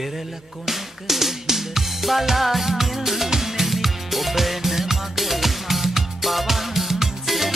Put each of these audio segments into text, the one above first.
කොනක හිඳ බලාහිල්නෙමි ඔබන මගමා පවන්සේ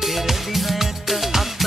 පෙරදිනයට අප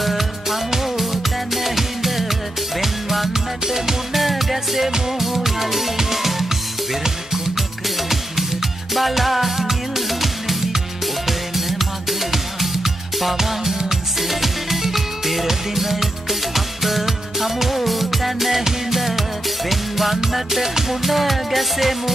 හමෝ තැනහිඳ වෙන්වන්නට මුණ ගැසෙමු යලි වෙරණ කොනක හිඳ බලාහිල්නෙමි ඔබන මගමා පවන්සේ පෙරදිනයක හමෝ තැනහිඳ වෙන්වන්නට මුණ ගැසෙමු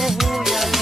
යලි